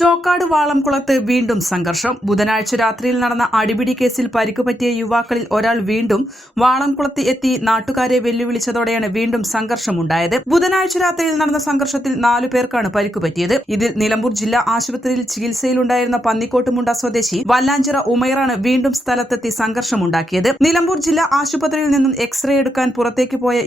Chokkad വാളംകുളത്ത് വീണ്ടും സംഘർഷം. ബുധനാഴ്ച രാത്രിയിൽ നടന്ന അടിപിടി കേസിൽ പരിക്കുപറ്റിയ യുവാക്കളിൽ ഒരാൾ വീണ്ടും വാളംകുളത്ത് എത്തി നാട്ടുകാരെ വെല്ലുവിളിച്ചതോടെയാണ് വീണ്ടും സംഘർഷമുണ്ടായത്. ബുധനാഴ്ച രാത്രിയിൽ നടന്ന സംഘർഷത്തിൽ നാലു പേർക്കാണ് പരിക്കുപറ്റിയത് ഇതിൽ നിലമ്പൂർ ജില്ലാ ആശുപത്രിയിൽ ചികിത്സയിലുണ്ടായിരുന്ന പന്നിക്കോട്ടുമുണ്ട സ്വദേശി വല്ലാഞ്ചിറ ഉമൈറാണ് വീണ്ടും സ്ഥലത്തെത്തി സംഘർഷമുണ്ടാക്കിയത്. നിലമ്പൂർ ജില്ലാ ആശുപത്രിയിൽ നിന്നും എക്സ്റേ എടുക്കാൻ പുറത്തേക്ക് പോയ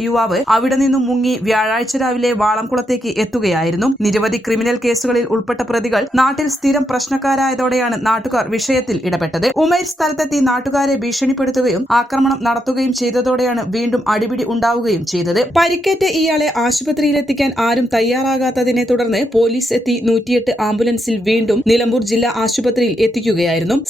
യുവാവ് അവിടെ നിന്നും മുങ്ങി വ്യാഴാഴ്ച രാവിലെ വാളംകുളത്തേക്ക് എത്തുകയായിരുന്നു. നിരവധി ക്രിമിനൽ കേസുകളിൽ ഉൾപ്പെട്ട പ്രതികൾ നാട്ടിൽ സ്ഥിരം പ്രശ്നക്കാരായതോടെയാണ് നാട്ടുകാർ വിഷയത്തിൽ ഇടപെട്ടത്. ഉമൈർ സ്ഥലത്തെത്തി നാട്ടുകാരെ ഭീഷണിപ്പെടുത്തുകയും ആക്രമണം നടത്തുകയും ചെയ്തതോടെയാണ് വീണ്ടും അടിപിടി ഉണ്ടാവുകയും ചെയ്തത്. പരിക്കേറ്റ ഇയാളെ ആശുപത്രിയിലെത്തിക്കാൻ ആരും തയ്യാറാകാത്തതിനെ തുടർന്ന് പോലീസ് എത്തി നൂറ്റിയെട്ട് ആംബുലൻസിൽ വീണ്ടും നിലമ്പൂർ ജില്ലാ ആശുപത്രിയിൽ എത്തിക്കുകയായിരുന്നു.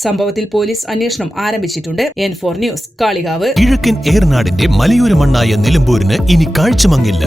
സംഭവത്തിൽ പോലീസ് അന്വേഷണം ആരംഭിച്ചിട്ടുണ്ട്. N four news Kalikavu. കിഴക്കൻ ഏർനാടിന്റെ മലയോര മണ്ണായ നിലമ്പൂരിന് ഇനി കാഴ്ചമങ്ങില്ല.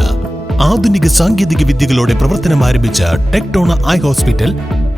ആധുനിക സാങ്കേതിക വിദ്യകളോടെ പ്രവർത്തനം ആരംഭിച്ച ടെക്ടോണ ഐ ഹോസ്പിറ്റൽ